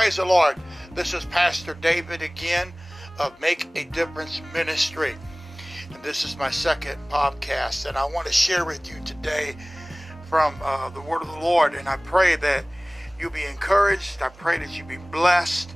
Praise the Lord. This is Pastor David again of Make a Difference Ministry. And this is my second podcast, and I want to share with you today from uh, the Word of the Lord. And I pray that you'll be encouraged. I pray that you be blessed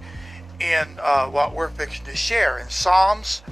in uh, what we're fixing to share. In Psalms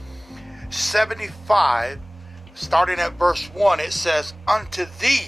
75, starting at verse 1, it says, Unto thee,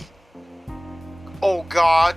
O God,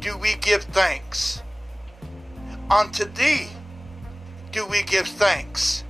do we give thanks. Unto thee do we give thanks.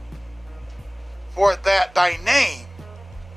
For that thy name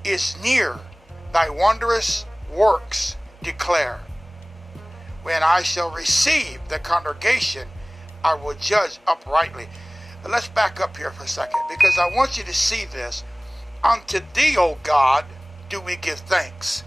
is near, thy wondrous works declare. When I shall receive the congregation, I will judge uprightly. But let's back up here for a second because I want you to see this. Unto thee, O God, do we give thanks.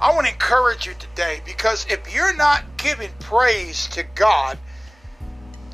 I want to encourage you today because if you're not giving praise to God,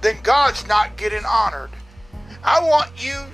then God's not getting honored. I want you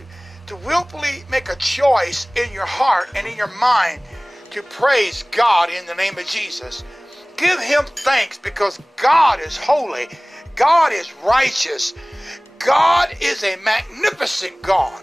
to willfully make a choice in your heart and in your mind to praise God in the name of Jesus. Give Him thanks because God is holy, God is righteous, God is a magnificent God.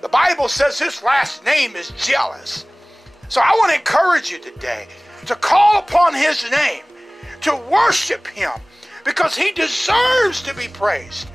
The Bible says His last name is jealous. So I want to encourage you today to call upon his name, to worship him, because he deserves to be praised.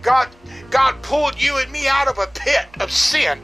God, God pulled you and me out of a pit of sin.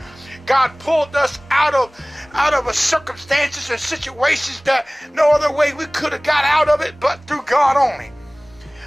God pulled us out of out of a circumstances and situations that no other way we could have got out of it but through God only.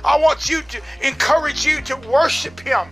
I want you to encourage you to worship him.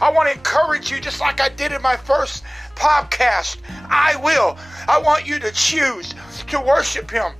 I want to encourage you just like I did in my first podcast. I will. I want you to choose to worship him.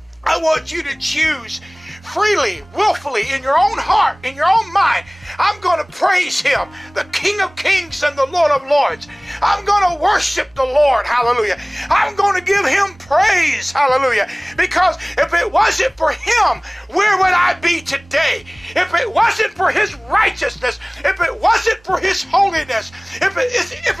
I want you to choose freely, willfully, in your own heart, in your own mind. I'm going to praise Him, the King of Kings and the Lord of Lords. I'm going to worship the Lord, hallelujah. I'm going to give Him praise, hallelujah. Because if it wasn't for Him, where would I be today? If it wasn't for His righteousness, if it wasn't for His holiness, if it, if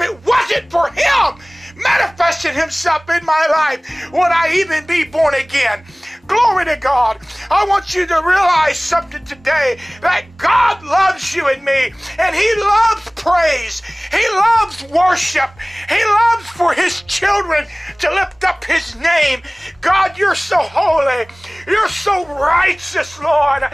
it wasn't for Him, manifesting himself in my life, would I even be born again? Glory to God. I want you to realize something today that God loves you and me, and He loves praise. He loves worship. He loves for His children to lift up His name. God, you're so holy. You're so righteous, Lord.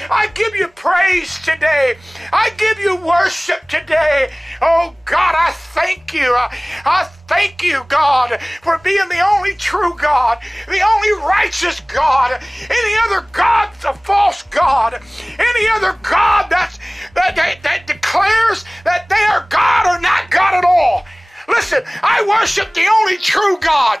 I give you praise today. I give you worship today. Oh, God, I thank you. I thank you, God, for being the only true God, the only righteous God. Any other God's a false God. Any other God that's, that, that, that declares that they are God or not God at all. Listen, I worship the only true God.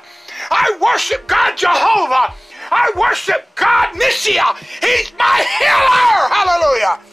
I worship God Jehovah. I worship God Nissia. He's my healer. Hallelujah.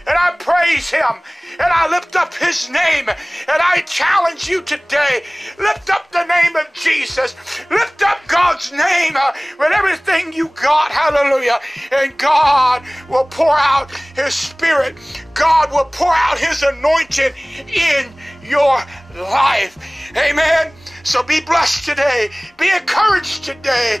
And I praise him and I lift up his name. And I challenge you today lift up the name of Jesus, lift up God's name uh, with everything you got. Hallelujah. And God will pour out his spirit, God will pour out his anointing in your life. Amen. So be blessed today, be encouraged today.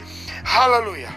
Hallelujah.